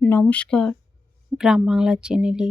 নমস্কার, গ্রাম বাংলার চ্যানেলে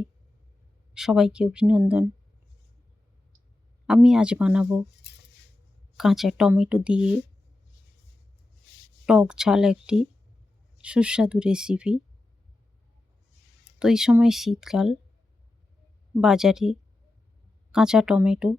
সবাইকে অভিনন্দন। আমি আজ বানাবো কাঁচা টমেটো দিয়ে টক ঝাল একটি সুস্বাদু রেসিপি তো এই সময় শীতকাল, বাজারে কাঁচা টমেটো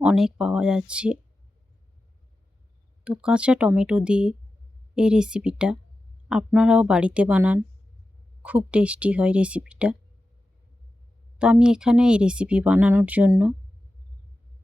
অনেক পাওয়া যাচ্ছে। তো কাঁচা টমেটো দিয়ে এই রেসিপিটা আপনারাও বাড়িতে বানান। খুব টেস্টি হয় রেসিপিটা তো আমি এখানে এই রেসিপি বানানোর জন্য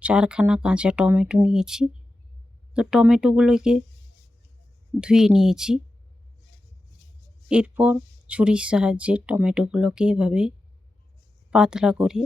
চারখানা কাঁচা টমেটো নিয়েছি। তো টমেটোগুলোকে ধুয়ে নিয়েছি। এরপর ছুরির সাহায্যে টমেটোগুলোকে এভাবে পাতলা করে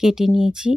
কেটে নিয়েছি।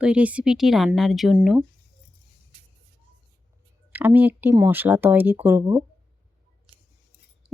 তো এই রেসিপিটি রান্নার জন্য আমি একটি মশলা তৈরি করব।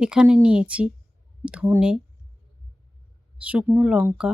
এখানে নিয়েছি ধনে, শুকনো লঙ্কা,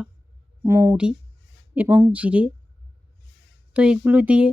মৌরি এবং জিরে। তো এগুলো দিয়ে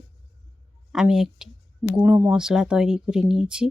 আমি একটি গুঁড়ো মশলা তৈরি করে নিয়েছি।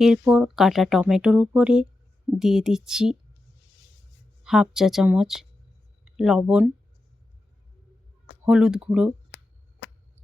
এরপর কাটা টমেটোর উপরে দিয়ে দিচ্ছি হাফ চা চামচ লবণ, হলুদ গুঁড়ো,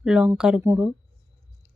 লঙ্কার গুঁড়ো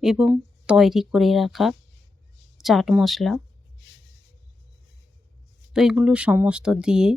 এবং তৈরি করে রাখা চাট মশলা। তো এগুলো সমস্ত দিয়ে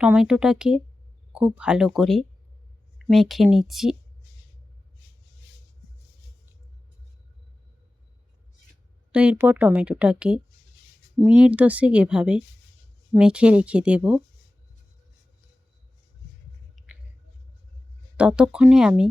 টমেটোটাকে খুব ভালো করে মেখে নিচ্ছি। তো এরপর টমেটোটাকে মিনিট দশেক এভাবে মেখে রেখে দেব। ততক্ষণে আমি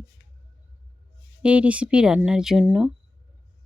এই রেসিপি রান্নার জন্য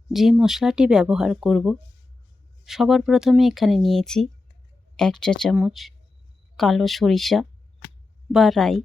যে মশলাটি ব্যবহার করব, সবার প্রথমে এখানে নিয়েছি এক চা চামচ কালো সরিষা বা রাই।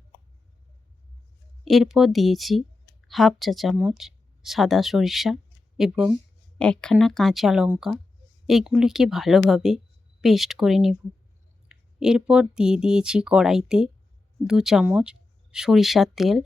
এরপর দিয়েছি হাফ চা চামচ সাদা সরিষা এবং একখানা কাঁচা লঙ্কা। এগুলিকে ভালোভাবে পেস্ট করে নেব। এরপর দিয়ে দিয়েছি কড়াইতে দু চামচ সরিষার তেল।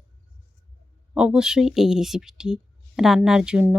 অবশ্যই এই রেসিপিটি রান্নার জন্য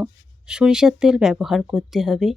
সরিষার তেল ব্যবহার করতে হবে।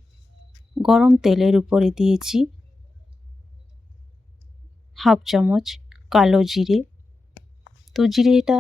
গরম তেলের উপরে দিয়েছি হাফ চামচ কালো জিরে। তো জিরেটা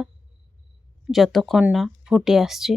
যতক্ষণ না ফুটে আসছে,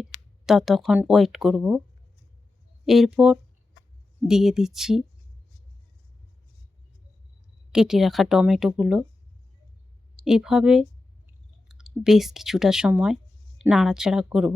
ততক্ষণ ওয়েট করব। এরপর দিয়ে দিচ্ছি কেটে রাখা টমেটোগুলো। এভাবে বেশ কিছুটা সময় নাড়াচাড়া করব।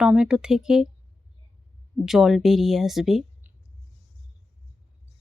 টমেটো থেকে জল বেরিয়ে আসবে।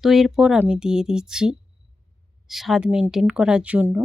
তো এরপর আমি দিয়ে দিচ্ছি স্বাদ মেনটেন করার জন্য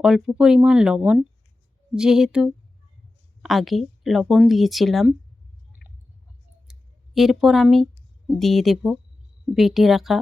অল্প পরিমাণ লবণ, যেহেতু আগে লবণ দিয়েছিলাম। এরপর আমি দিয়ে দেব বেটে রাখা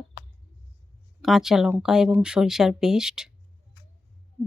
কাঁচা লঙ্কা এবং সরিষার পেস্ট।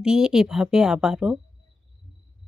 দিয়ে এভাবে আবারও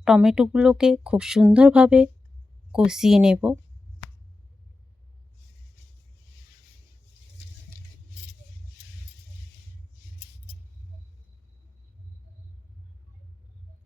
টমেটোগুলোকে খুব সুন্দরভাবে কষিয়ে নেব।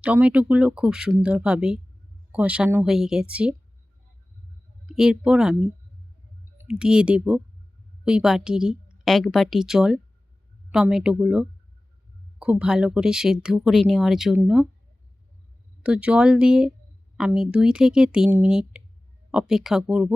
টমেটোগুলো খুব সুন্দরভাবে কষানো হয়ে গেছে। এরপর আমি দিয়ে দেব ওই বাটিরই এক বাটি জল টমেটোগুলো খুব ভালো করে সেদ্ধ করে নেওয়ার জন্য। তো জল দিয়ে আমি দুই থেকে তিন মিনিট অপেক্ষা করব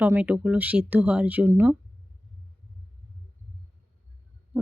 টমেটোগুলো সেদ্ধ হওয়ার জন্য।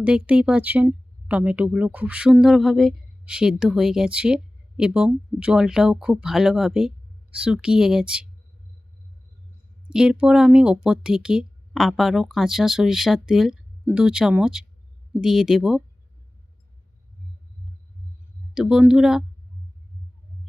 দেখতেই পাচ্ছেন টমেটোগুলো খুব সুন্দরভাবে সেদ্ধ হয়ে গেছে এবং জলটাও খুব ভালোভাবে শুকিয়ে গেছে। এরপর আমি ওপর থেকে আবারও কাঁচা সরিষার তেল দু চামচ দিয়ে দেব। তো বন্ধুরা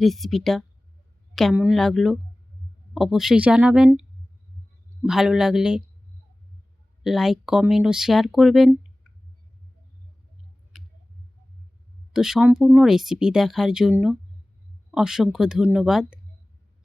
রেসিপিটা কেমন লাগল অবশ্যই জানাবেন। ভালো লাগলে লাইক কমেন্ট ও শেয়ার করবেন। তো সম্পূর্ণ রেসিপি দেখার জন্য অসংখ্য ধন্যবাদ।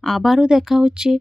আবারও দেখা হচ্ছে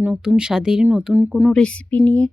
নতুন স্বাদের নতুন কোনো রেসিপি নিয়ে।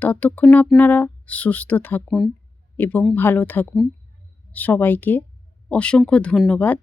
ততক্ষণ আপনারা সুস্থ থাকুন এবং ভালো থাকুন। সবাইকে অসংখ্য ধন্যবাদ।